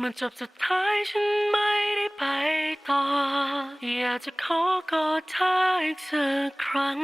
มันจบสุดท้ายฉันไม่ได้ไปต่อ อยากจะขอกอดเธออีกสักครั้ง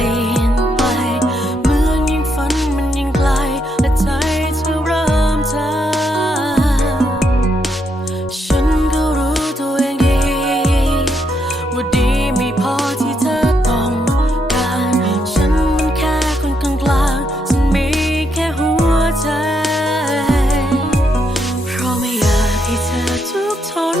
ทุกทน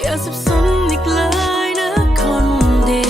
อย่าสับสนอีกเลยนะคนดี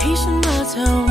ให้ฉันมาเท่า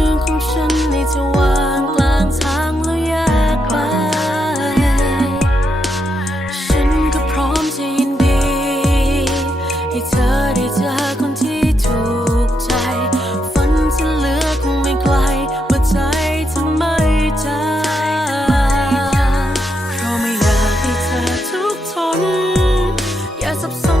섭섭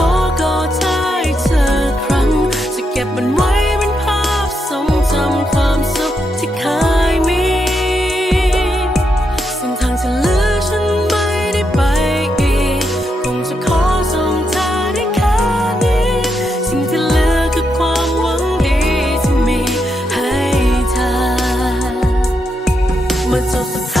close to time.